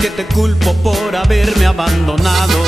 que te culpo por haberme abandonado.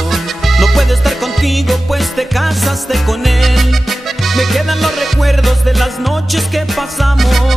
No puedo estar contigo pues te casaste con él. Me quedan los recuerdos de las noches que pasamos.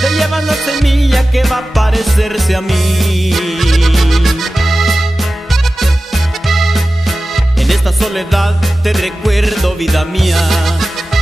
Te llevas la semilla que va a parecerse a mí. En esta soledad te recuerdo, vida mía.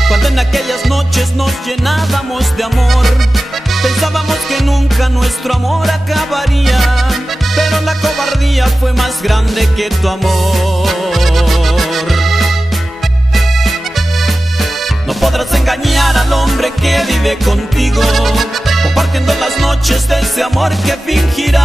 Cuando en aquellas noches nos llenábamos de amor. Pensábamos que nunca nuestro amor acabaría. Pero la cobardía fue más grande que tu amor. No podrás engañar al hombre que vive contigo, compartiendo las noches de ese amor que fingirás.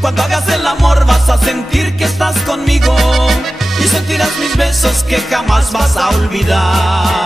Cuando hagas el amor vas a sentir que estás conmigo y sentirás mis besos que jamás vas a olvidar.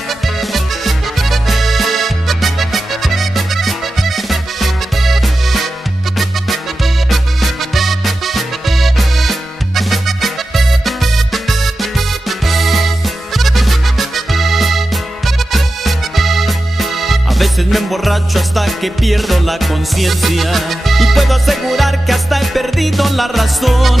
Veces me emborracho hasta que pierdo la conciencia. Y puedo asegurar que hasta he perdido la razón.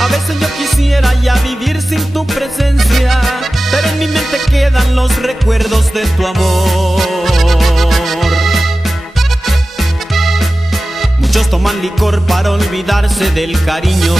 A veces yo quisiera ya vivir sin tu presencia Pero en mi mente quedan los recuerdos de tu amor. Muchos toman licor para olvidarse del cariño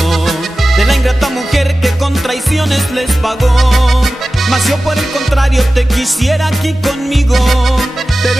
De la ingrata mujer que con traiciones les pagó. Mas yo por el contrario te quisiera aquí conmigo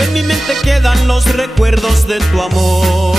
en mi mente quedan los recuerdos de tu amor.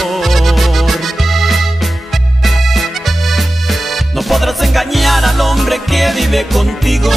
No podrás engañar al hombre que vive contigo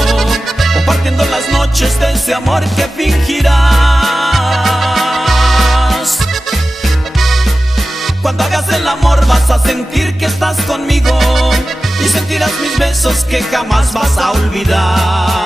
Compartiendo las noches de ese amor que fingirás. Cuando hagas el amor vas a sentir que estás conmigo Y sentirás mis besos que jamás vas a olvidar